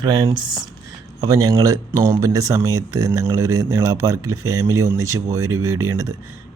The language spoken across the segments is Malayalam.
ഫ്രണ്ട്സ് അപ്പോൾ ഞങ്ങൾ നോമ്പിന്റെ സമയത്ത് ഞങ്ങളൊരു നീള പാർക്കിൽ ഫാമിലി ഒന്നിച്ച് പോയൊരു വീഡിയോ ഉണ്ട്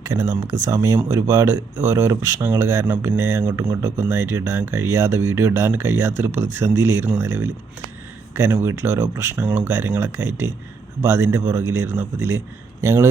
കാരണം നമുക്ക് സമയം ഒരുപാട് ഓരോരോ പ്രശ്നങ്ങൾ കാരണം പിന്നെ അങ്ങോട്ടും ഇങ്ങോട്ടും ഒന്നായിട്ട് ഇടാൻ കഴിയാതെ വീഡിയോ ഇടാൻ കഴിയാത്തൊരു പ്രതിസന്ധിയിലായിരുന്നു നിലവിൽ കാരണം വീട്ടിലോരോ പ്രശ്നങ്ങളും കാര്യങ്ങളൊക്കെ ആയിട്ട് അപ്പോൾ അതിന്റെ പുറകിലായിരുന്നു അപ്പോൾ ഇതിൽ ഞങ്ങൾ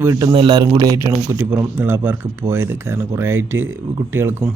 വീട്ടിൽ നിന്ന് എല്ലാവരും കൂടി ആയിട്ടാണ് കുറ്റിപ്പുറം നീള പാർക്ക് പോയത്. കാരണം കുറേ ആയിട്ട് കുട്ടികൾക്കും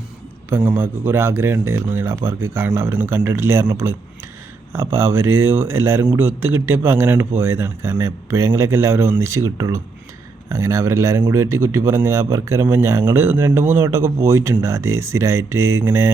പെങ്ങന്മാർക്കൊക്കെ ഒരു ആഗ്രഹം ഉണ്ടായിരുന്നു നീള പാർക്ക് കാണണം അവരൊന്നും കണ്ടിട്ടില്ല പറഞ്ഞപ്പോൾ അപ്പോൾ അവർ എല്ലാവരും കൂടി ഒത്തു കിട്ടിയപ്പോൾ അങ്ങനെയാണ് പോയതാണ്. കാരണം എപ്പോഴെങ്കിലൊക്കെ എല്ലാവരും ഒന്നിച്ച് കിട്ടുള്ളൂ. അങ്ങനെ അവരെല്ലാവരും കൂടി വെട്ടി കുറ്റി പറഞ്ഞു ആ വരുമ്പോൾ ഞങ്ങൾ രണ്ട് മൂന്ന് വട്ടമൊക്കെ പോയിട്ടുണ്ട്. അതേ സ്ഥിരമായിട്ട് ഇങ്ങനെ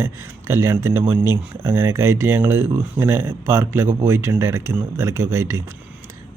കല്യാണത്തിന്റെ മുന്നേയും അങ്ങനെയൊക്കെ ആയിട്ട് ഞങ്ങൾ ഇങ്ങനെ പാർക്കിലൊക്കെ പോയിട്ടുണ്ട് ഇടയ്ക്ക് ഇടയ്ക്കൊക്കെ ആയിട്ട്.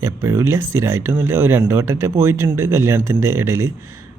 എപ്പോഴും ഇല്ല സ്ഥിരമായിട്ടൊന്നുമില്ല ഒരു രണ്ട് വട്ടത്തെ പോയിട്ടുണ്ട് കല്യാണത്തിന്റെ ഇടയിൽ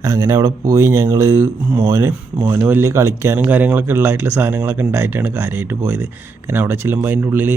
അങ്ങനെ അവിടെ പോയി ഞങ്ങൾ മോന് മോന് വലിയ കളിക്കാനും കാര്യങ്ങളൊക്കെ ഉള്ളതായിട്ടുള്ള സാധനങ്ങളൊക്കെ ഉണ്ടായിട്ടാണ് കാര്യമായിട്ട് പോയത്. കാരണം അവിടെ ചെല്ലുമ്പോൾ അതിന്റെ ഉള്ളിൽ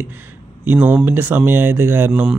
ഈ നോമ്പിന്റെ സമയമായത് കാരണം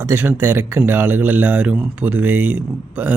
അത്യാവശ്യം തിരക്കുണ്ട്. ആളുകളെല്ലാവരും പൊതുവേ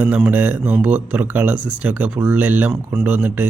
നമ്മുടെ നോമ്പ് തുറക്കാനുള്ള സിസ്റ്റമൊക്കെ ഫുള്ളെല്ലാം കൊണ്ടുവന്നിട്ട്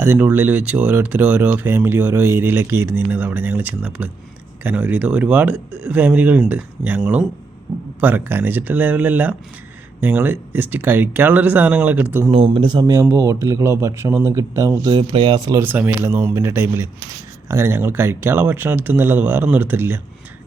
അതിന്റെ ഉള്ളിൽ വെച്ച് ഓരോരുത്തർ ഓരോ ഫാമിലി ഓരോ ഏരിയയിലൊക്കെ ഇരുന്നിരുന്നത് അവിടെ ഞങ്ങൾ ചെന്നപ്പോൾ കാരണം ഒരു ഒരുപാട് ഫാമിലികളുണ്ട് ഞങ്ങളും പറക്കാൻ വെച്ചിട്ട് ലെവലല്ല ഞങ്ങൾ ജസ്റ്റ് കഴിക്കാനുള്ളൊരു സാധനങ്ങളൊക്കെ എടുത്തു. നോമ്പിന്റെ സമയമാകുമ്പോൾ ഹോട്ടലുകളോ ഭക്ഷണമൊന്നും കിട്ടാൻ പൊതുവെ പ്രയാസമുള്ളൊരു സമയമല്ല നോമ്പിന്റെ ടൈമിൽ അങ്ങനെ ഞങ്ങൾ കഴിക്കാനുള്ള ഭക്ഷണം എടുത്തുന്നല്ലാതെ വേറെ ഒന്നും എടുത്തിട്ടില്ല.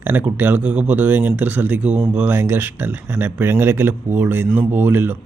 കാരണം കുട്ടികൾക്കൊക്കെ പൊതുവേ ഇങ്ങനത്തെ ഒരു സ്ഥലത്തേക്ക് പോകുമ്പോൾ ഭയങ്കര ഇഷ്ടമല്ലേ കാരണം എപ്പോഴെങ്കിലൊക്കെ പോവുള്ളൂ എന്നും പോകില്ലല്ലോ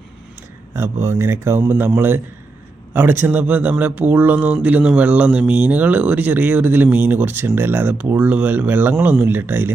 അപ്പോൾ ഇങ്ങനെയൊക്കെ ആകുമ്പോൾ നമ്മൾ അവിടെ ചെന്നപ്പോൾ നമ്മളെ പൂളിലൊന്നും ഇതിലൊന്നും വെള്ളമൊന്നും മീനുകൾ ഒരു ചെറിയ ഒരു ഇതിൽ മീൻ കുറച്ചുണ്ട്. അല്ലാതെ പൂളിൽ വെള്ളങ്ങളൊന്നും ഇല്ല കേട്ടോ അതിൽ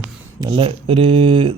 നല്ല ഒരു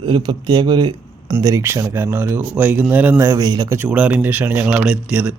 ഒരു പ്രത്യേക ഒരു അന്തരീക്ഷമാണ്. കാരണം ഒരു വൈകുന്നേരം വെയിലൊക്കെ ചൂടാറിയതിന് ശേഷമാണ് ഞങ്ങൾ അവിടെ എത്തിയത്.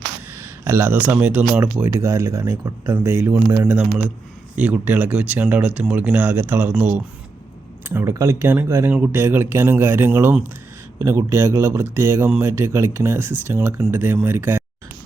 അല്ലാത്ത സമയത്തൊന്നും അവിടെ പോയിട്ട് കാര്യമില്ല. കാരണം ഈ കൊട്ടൻ വെയിൽ കൊണ്ടുകൊണ്ട് നമ്മൾ ഈ കുട്ടികളൊക്കെ വെച്ച് കണ്ട് അവിടെ എത്തുമ്പോഴേക്കിനും ആകെ തളർന്നു പോകും അവിടെ കളിക്കാനും കാര്യങ്ങൾ കുട്ടികൾക്ക് കളിക്കാനും കാര്യങ്ങളും പിന്നെ കുട്ടികൾക്കുള്ള പ്രത്യേകം മറ്റ് കളിക്കുന്ന സിസ്റ്റങ്ങളൊക്കെ ഉണ്ട്. ഇതേമാതിരി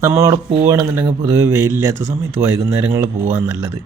നമ്മളവിടെ പോവുകയാണെന്നുണ്ടെങ്കിൽ പൊതുവെ വെയിലില്ലാത്ത സമയത്ത് വൈകുന്നേരങ്ങളിൽ പോകാൻ നല്ലത്.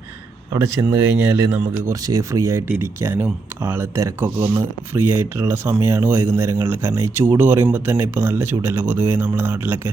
അവിടെ ചെന്ന് കഴിഞ്ഞാൽ നമുക്ക് കുറച്ച് ഫ്രീ ആയിട്ട് ഇരിക്കാനും ആൾ തിരക്കൊക്കെ ഒന്ന് ഫ്രീ ആയിട്ടുള്ള സമയമാണ് വൈകുന്നേരങ്ങളിൽ. കാരണം ഈ ചൂട് കുറയുമ്പോൾ തന്നെ ഇപ്പോൾ നല്ല ചൂടല്ലേ? പൊതുവേ നമ്മുടെ നാട്ടിലൊക്കെ.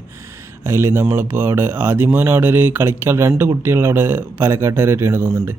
അതിൽ നമ്മളിപ്പോൾ അവിടെ ആദ്യമോൻ അവിടെ ഒരു കളിക്കാൻ രണ്ട് കുട്ടികൾ അവിടെ പാലക്കാട്ടുകാരായിട്ടാണ് തോന്നുന്നുണ്ട്.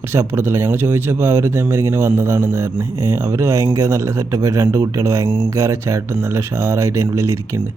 കുറച്ച് അപ്പുറത്തില്ല ഞങ്ങൾ ചോദിച്ചപ്പോൾ അവർ ഇതേമാതിരി ഇങ്ങനെ വന്നതാണെന്ന് പറഞ്ഞ്. അവർ ഭയങ്കര നല്ല സെറ്റപ്പായിട്ട് രണ്ട് കുട്ടികൾ ഭയങ്കര ചാട്ടും നല്ല ഷാറായിട്ട് അതിന്റെ ഉള്ളിൽ ഇരിക്കുന്നുണ്ട്.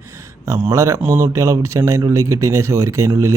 നമ്മളെ മൂന്ന് കുട്ടികളെ പിടിച്ചുകൊണ്ട് അതിന്റെ ഉള്ളിൽ കിട്ടിയതിന് ശേഷം അവർക്ക് അതിന്റെ ഉള്ളിൽ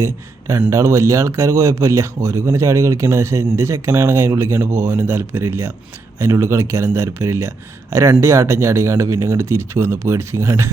രണ്ടാൾ വലിയ ആൾക്കാർ കുഴപ്പമില്ല. ഇങ്ങനെ ചാടി കളിക്കണം പക്ഷേ എന്റെ ചെക്കനാണെങ്കിൽ അതിന്റെ ഉള്ളിലേക്കാണ് പോകാനും താല്പര്യമില്ല. അതിന്റെ ഉള്ളിൽ കളിക്കാനും താല്പര്യമില്ല. ആ രണ്ട് ചാട്ടം ചാടിക്കാണ്ട് പിന്നെ ഇങ്ങോട്ട് തിരിച്ചു വന്ന് പേടിച്ചിങ്ങാണ്ട്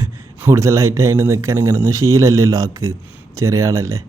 കൂടുതലായിട്ട് അതിന് നിൽക്കാൻ ഇങ്ങനെ ഒന്നും ശീലമല്ലല്ലോ ആക്ക് ചെറിയ ആളല്ലേ.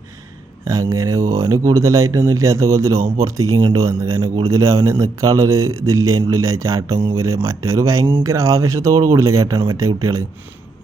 അങ്ങനെ ഓന് കൂടുതലായിട്ടൊന്നും ഇല്ലാത്ത പോലത്തിൽ ഓൻ പുറത്തേക്ക് ഇങ്ങോട്ട് വന്നു. കാരണം കൂടുതൽ അവന് നിൽക്കാനുള്ളൊരു ഇതില്ല അതിന്റെ ഉള്ളിൽ ചാട്ടം വരെ മറ്റവർ ഭയങ്കര ആവേശത്തോട് കൂടില്ല ചാട്ടമാണ് മറ്റേ കുട്ടികൾ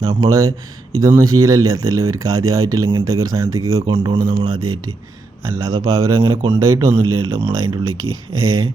നമ്മൾ ഇതൊന്നും ശീലമില്ലാത്തല്ലേ ഇവർക്ക് ആദ്യമായിട്ടില്ല ഇങ്ങനത്തെ ഒരു സാധനത്തേക്കൊക്കെ കൊണ്ടുപോകണം നമ്മൾ ആദ്യമായിട്ട്. അല്ലാതെ അപ്പോൾ അവരങ്ങനെ കൊണ്ടുപോയിട്ടൊന്നുമില്ലല്ലോ നമ്മൾ അതിന്റെ ഉള്ളിലേക്ക്. ഏ?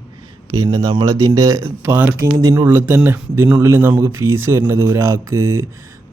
പിന്നെ നമ്മളിതിന്റെ പാർക്കിംഗ് ഇതിന്റെ ഉള്ളിൽ തന്നെ ഇതിനുള്ളിൽ നമുക്ക് ഫീസ് വരുന്നത് ഒരാൾക്ക്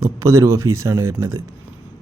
മുപ്പത് രൂപ ഫീസാണ് വരുന്നത്.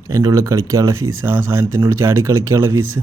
അതിന്റെ ഉള്ളിൽ കളിക്കാനുള്ള ഫീസ് ആ സാധനത്തിന്റെ ഉള്ളിൽ ചാടി കളിക്കാനുള്ള ഫീസ്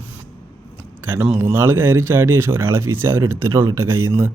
കാരണം മൂന്നാൾ കയറി ചാടി ശേഷം ഒരാളെ ഫീസ് അവരെടുത്തിട്ടുള്ളൂ കേട്ടോ കയ്യിൽ നിന്ന്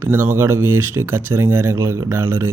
പിന്നെ നമുക്കവിടെ വേസ്റ്റ് കച്ചറയും കാര്യങ്ങളൊക്കെ ഇടാനുള്ളൊരു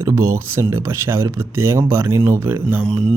ഒരു ബോക്സ് ഉണ്ട്. പക്ഷേ അവർ പ്രത്യേകം പറഞ്ഞു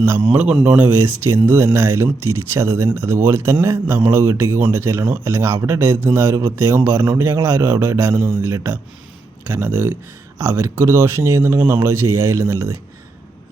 നമ്മൾ കൊണ്ടുപോകുന്ന വേസ്റ്റ് എന്ത് തന്നെ ആയാലും തിരിച്ച് അത് അതുപോലെ തന്നെ നമ്മളെ വീട്ടിലേക്ക് കൊണ്ടു ചെല്ലണം? അല്ലെങ്കിൽ അവിടെ ഇടരുത് നിന്ന് അവർ പ്രത്യേകം പറഞ്ഞുകൊണ്ട് ഞങ്ങൾ ആരും അവിടെ ഇടാനൊന്നും ഒന്നുമില്ല കേട്ടോ കാരണം അത് അവർക്കൊരു ദോഷം ചെയ്യുന്നുണ്ടെങ്കിൽ നമ്മളത് ചെയ്യാതില്ല നല്ലത്.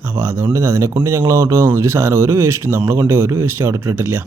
അപ്പോൾ അതുകൊണ്ട് അതിനെക്കൊണ്ട് ഞങ്ങൾ അങ്ങോട്ട് ഒരു സാധനം ഒരു വേസ്റ്റ് നമ്മൾ കൊണ്ട് ഒരു വേസ്റ്റ് അവിടെ ഇട്ടിട്ടില്ല.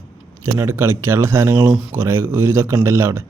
പിന്നെ അവിടെ കളിക്കാനുള്ള സാധനങ്ങളും കുറേ ഒരു ഇതൊക്കെ ഉണ്ടല്ലോ അവിടെ.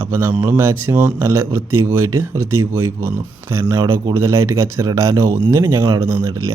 അപ്പോൾ നമ്മൾ മാക്സിമം നല്ല വൃത്തിയിൽ പോയിട്ട് വൃത്തിയിൽ പോയി പോന്നു. കാരണം അവിടെ കൂടുതലായിട്ട് കച്ചറിടാനോ ഒന്നിനും ഞങ്ങൾ അവിടെ നിന്നിട്ടില്ല.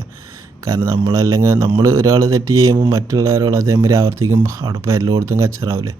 കാരണം നമ്മളല്ലെങ്കിൽ നമ്മൾ ഒരാൾ തെറ്റ് ചെയ്യുമ്പോൾ മറ്റുള്ളവരോൾ അതേമാതിരി ആവർത്തിക്കുമ്പോൾ അവിടെ ഇപ്പോൾ എല്ലായിടത്തും കച്ചറാവില്ലേ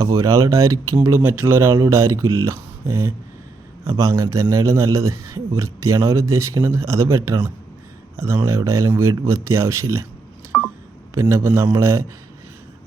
അപ്പോൾ ഒരാൾ ഇടായിരിക്കുമ്പോൾ മറ്റുള്ള ഒരാൾ ഇടായിരിക്കില്ലല്ലോ അപ്പോൾ അങ്ങനെ തന്നെയാണ് നല്ലത്. വൃത്തിയാണ് അവർ ഉദ്ദേശിക്കുന്നത് അത് ബെറ്ററാണ് അത് നമ്മൾ എവിടെയായാലും വീട് വൃത്തി ആവശ്യമില്ല. പിന്നെ ഇപ്പം നമ്മളെ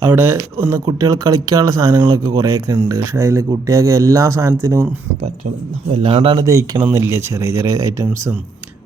അവിടെ ഒന്ന് കുട്ടികൾ കളിക്കാനുള്ള സാധനങ്ങളൊക്കെ കുറേയൊക്കെ ഉണ്ട്. പക്ഷേ അതിൽ കുട്ടികൾക്ക് എല്ലാ സാധനത്തിനും പറ്റണം വല്ലാണ്ടാണ് തേക്കണം എന്നില്ല ചെറിയ ചെറിയ ഐറ്റംസും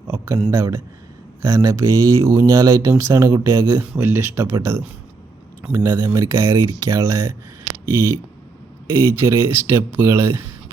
ഒക്കെ ഉണ്ട് അവിടെ. കാരണം ഇപ്പോൾ ഈ ഊഞ്ഞാൽ ഐറ്റംസാണ് കുട്ടികൾക്ക് വലിയ ഇഷ്ടപ്പെട്ടത്. പിന്നെ അതേമാതിരി കയറി ഇരിക്കാനുള്ള ഈ ഈ ചെറിയ സ്റ്റെപ്പുകൾ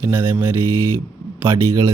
പിന്നെ അതേമാതിരി പടികൾ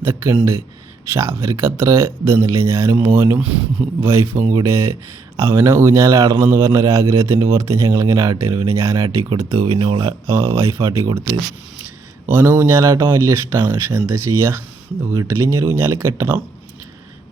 ഇതൊക്കെ ഉണ്ട്. പക്ഷെ അവർക്ക് അത്ര ഇതൊന്നുമില്ല. ഞാനും മോനും വൈഫും കൂടെ അവനെ ഊഞ്ഞാലാടണം എന്ന് പറഞ്ഞ ഒരു ആഗ്രഹത്തിന്റെ പുറത്ത് ഞങ്ങളിങ്ങനെ ആട്ടിയിരുന്നു. പിന്നെ ഞാൻ ആട്ടി കൊടുത്തു പിന്നെ ഓളെ വൈഫ് ആട്ടി കൊടുത്ത് ഓന് ഊഞ്ഞാലാട്ടം വലിയ ഇഷ്ടമാണ്. പക്ഷെ എന്താ ചെയ്യുക വീട്ടിൽ ഇനി ഒരു ഊഞ്ഞാൽ കെട്ടണം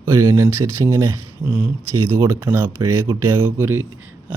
ഒഴിവിനനുസരിച്ച് ഇങ്ങനെ ചെയ്തു കൊടുക്കണം. അപ്പോഴേ കുട്ടികൾക്കൊക്കെ ഒരു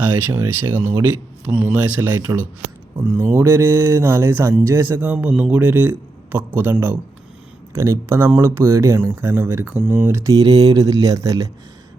ആവേശം വിഷയമൊക്കെ ഒന്നും കൂടി ഇപ്പം മൂന്ന് വയസ്സല്ലേ ആയിട്ടുള്ളൂ. ഒന്നും കൂടി ഒരു നാല് വയസ്സ് അഞ്ച് വയസ്സൊക്കെ ആകുമ്പോൾ ഒന്നും കൂടി ഒരു പക്വത ഉണ്ടാവും. കാരണം ഇപ്പം നമ്മൾ പേടിയാണ്. കാരണം ഇവർക്കൊന്നും ഒരു തീരെ ഒരു ഇതില്ലാത്തതല്ലേ?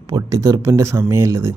പൊട്ടിത്തെറുപ്പിന്റെ സമയമല്ലത്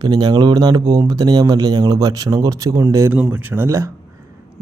പിന്നെ ഞങ്ങൾ ഇവിടെ നാട് പോകുമ്പോൾ തന്നെ ഞാൻ പറഞ്ഞില്ല ഞങ്ങൾ ഭക്ഷണം കുറച്ച് കൊണ്ടുവരുന്നു. ഭക്ഷണമല്ല.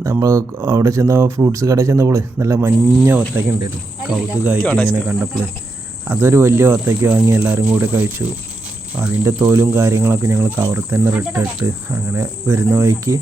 നമ്മൾ അവിടെ ചെന്ന ഫ്രൂട്ട്സ് കടയിൽ ചെന്നപ്പോൾ നല്ല മഞ്ഞ വത്തക്ക ഉണ്ടായിരുന്നു. കൗതുകമായിട്ട് ഇങ്ങനെ കണ്ടപ്പോൾ അതൊരു വലിയ വത്തക്ക വാങ്ങി എല്ലാവരും കൂടെ കഴിച്ചു. അതിന്റെ തോലും കാര്യങ്ങളൊക്കെ ഞങ്ങൾ കവർ തന്നെ റിട്ടിട്ട് അങ്ങനെ വരുന്ന വഴിക്ക്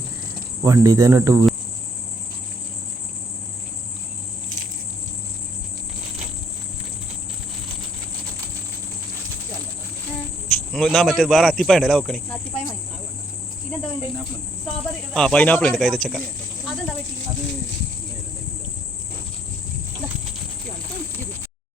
വണ്ടിയിൽ തന്നെ ഇട്ട് എന്നാ മറ്റേ വേറെ അത്തിപ്പായ ഉണ്ടല്ലോ സ്ട്രോബെറി ആ പൈനാപ്പിൾ ഉണ്ട് കൈതച്ചക്ക.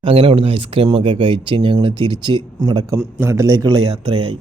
അങ്ങനെ അവിടുന്ന് ഐസ്ക്രീം ഒക്കെ കഴിച്ച് ഞങ്ങൾ തിരിച്ച് മടക്കം നാട്ടിലേക്കുള്ള യാത്രയായി.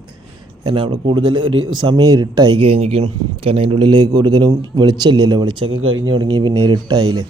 കാരണം അവിടെ കൂടുതൽ ഒരു സമയം ഇരുട്ടായി കഴിഞ്ഞിരിക്കണം കാരണം അതിന്റെ ഉള്ളിൽ കൂടുതലും വെളിച്ചമില്ലല്ലോ വെളിച്ചമൊക്കെ കഴിഞ്ഞ് തുടങ്ങി പിന്നെ ഇരുട്ടായില്ലേ?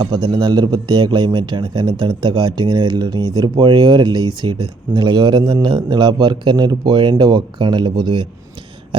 അപ്പോൾ തന്നെ നല്ലൊരു പ്രത്യേക ക്ലൈമറ്റാണ് കാരണം തണുത്ത കാറ്റിങ്ങനെ വരൽ തുടങ്ങി ഇതൊരു പുഴയോരല്ല ഈ സൈഡ് നിളയോരം തന്നെ നിള തന്നെ ഒരു പുഴേന്റെ വക്കാണല്ലോ പൊതുവേ.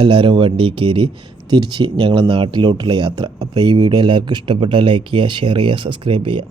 എല്ലാവരും വണ്ടി കയറി തിരിച്ച് ഞങ്ങളെ നാട്ടിലോട്ടുള്ള യാത്ര. അപ്പോൾ ഈ വീഡിയോ എല്ലാവർക്കും ഇഷ്ടപ്പെട്ടാൽ ലൈക്ക് ചെയ്യുക ഷെയർ ചെയ്യുക സബ്സ്ക്രൈബ് ചെയ്യുക.